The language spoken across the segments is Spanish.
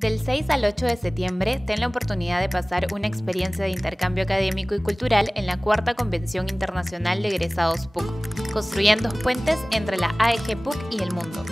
Del 6 al 8 de septiembre, ten la oportunidad de pasar una experiencia de intercambio académico y cultural en la Cuarta Convención Internacional de Egresados PUC, construyendo puentes entre la AEG PUC y el mundo,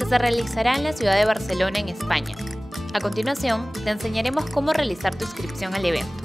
que se realizará en la ciudad de Barcelona, en España. A continuación, te enseñaremos cómo realizar tu inscripción al evento.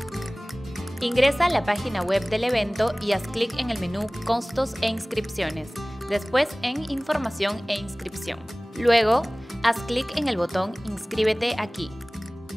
Ingresa a la página web del evento y haz clic en el menú Costos e Inscripciones, después en Información e Inscripción. Luego, haz clic en el botón Inscríbete aquí.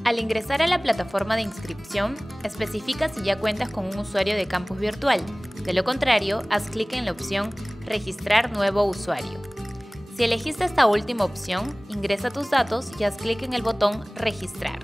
Al ingresar a la plataforma de inscripción, especifica si ya cuentas con un usuario de campus virtual. De lo contrario, haz clic en la opción Registrar nuevo usuario. Si elegiste esta última opción, ingresa tus datos y haz clic en el botón Registrar.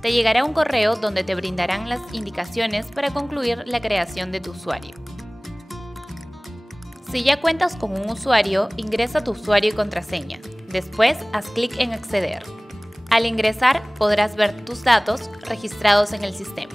Te llegará un correo donde te brindarán las indicaciones para concluir la creación de tu usuario. Si ya cuentas con un usuario, ingresa tu usuario y contraseña. Después, haz clic en Acceder. Al ingresar, podrás ver tus datos registrados en el sistema.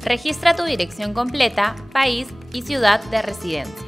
Registra tu dirección completa, país y ciudad de residencia.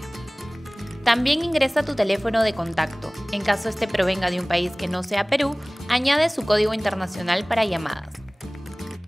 También ingresa tu teléfono de contacto. En caso este provenga de un país que no sea Perú, añade su código internacional para llamadas.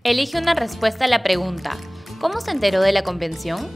Elige una respuesta a la pregunta, ¿cómo se enteró de la convención?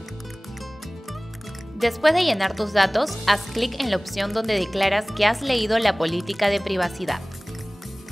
Después de llenar tus datos, haz clic en la opción donde declaras que has leído la política de privacidad.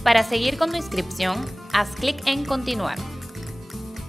Para seguir con tu inscripción, haz clic en Continuar.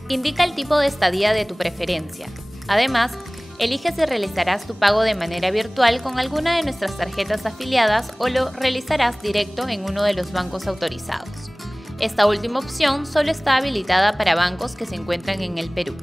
Indica el tipo de estadía de tu preferencia. Además, elige si realizarás tu pago de manera virtual con alguna de nuestras tarjetas afiliadas o lo realizarás directo en uno de los bancos autorizados. Esta última opción solo está habilitada para bancos que se encuentran en el Perú.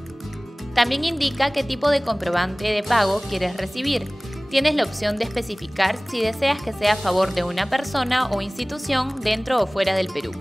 También indica qué tipo de comprobante de pago quieres recibir. Tienes la opción de especificar si deseas que sea a favor de una persona o institución dentro o fuera del Perú.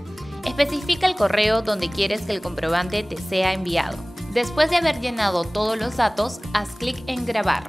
Especifica el correo donde quieres que el comprobante te sea enviado. Después de haber llenado todos los datos, haz clic en Grabar.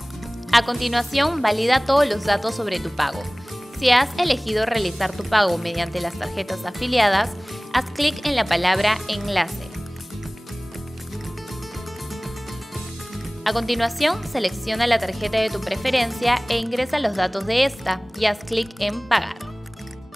A continuación, valida todos los datos sobre tu pago. Si has elegido realizar tu pago mediante las tarjetas afiliadas, haz clic en la palabra Enlace. A continuación, selecciona la tarjeta de tu preferencia e ingresa los datos de esta y haz clic en Pagar.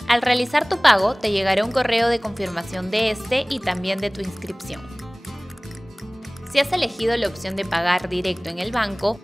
Al realizar tu pago, te llegará un correo de confirmación de este y también de tu inscripción. Si has elegido la opción de pagar directo en el banco,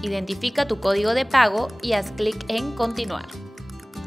identifica tu código de pago y haz clic en Continuar.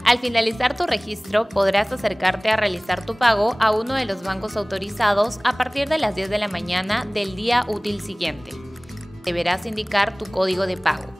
Al finalizar tu registro, podrás acercarte a realizar tu pago a uno de los bancos autorizados a partir de las 10 de la mañana del día útil siguiente. Deberás indicar tu código de pago.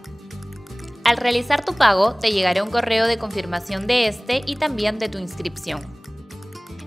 Al realizar tu pago, te llegará un correo de confirmación de este y también de tu inscripción.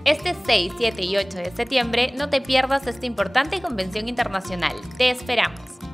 Este 6, 7 y 8 de septiembre no te pierdas esta importante convención internacional. Te esperamos.